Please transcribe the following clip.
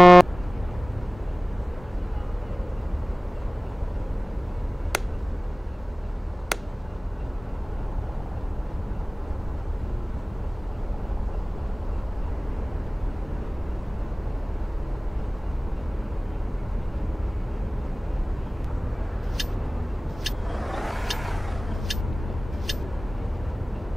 you